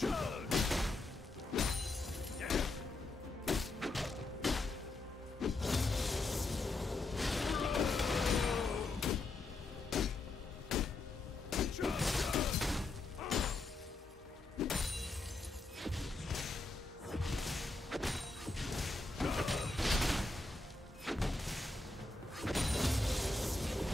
Team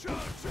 Shut up!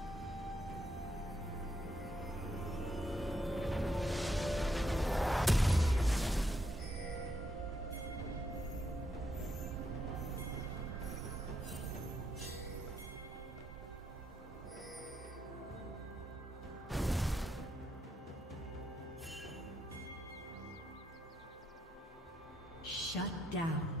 Shut down.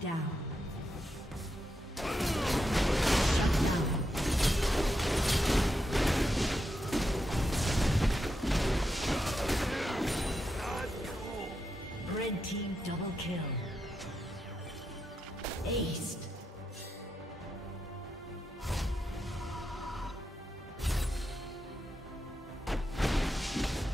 Down.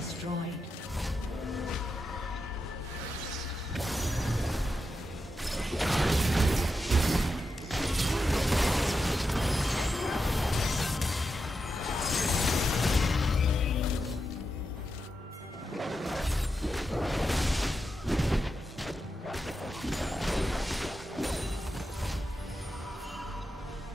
Destroyed.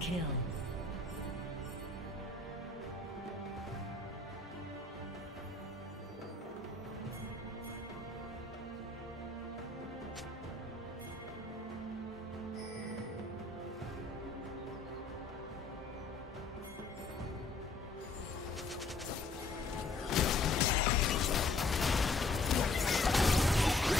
Kill.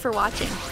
For watching.